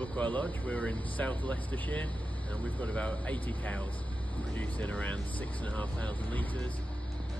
Buckwell Lodge. We're in South Leicestershire and we've got about 80 cows producing around 6,500 litres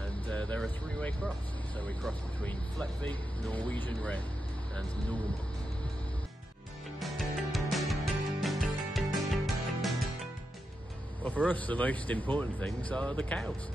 and uh, they're a three-way cross. So we cross between Fleckvieh, Norwegian Red and Normande. Well for us the most important things are the cows.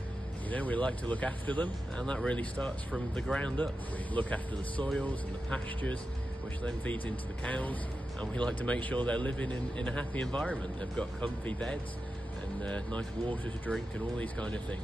You know, we like to look after them and that really starts from the ground up. We look after the soils and the pastures which then feeds into the cows and we like to make sure they're living in, in a happy environment. They've got comfy beds and uh, nice water to drink and all these kind of things.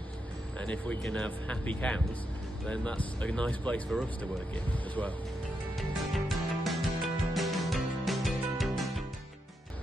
And if we can have happy cows, then that's a nice place for us to work in as well.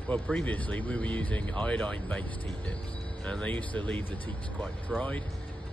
Well, previously we were using iodine-based teat dips, and they used to leave the teats quite dried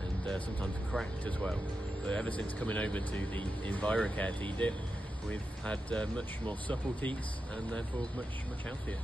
and uh, sometimes cracked as well. But ever since coming over to the EnviroCare teat dip, we've had uh, much more supple teats and therefore much, much healthier.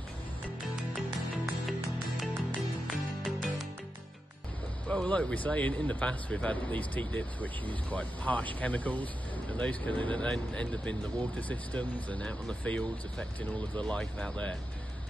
Well, like we say, in, in the past we've had these teat dips which use quite harsh chemicals and those can then end up in the water systems and out on the fields affecting all of the life out there.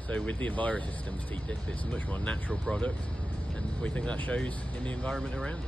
So with the EnviroSystems teat dip, it's a much more natural product we think that shows in the environment around us.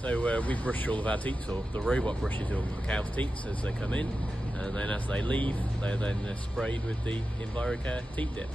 So uh, we brush all of our teats, or the robot brushes all the cow's teats as they come in, and then as they leave, they're then uh, sprayed with the EnviroCare teat dip.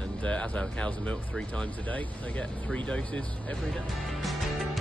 And uh, as our cows are milked three times a day, they get three doses every day.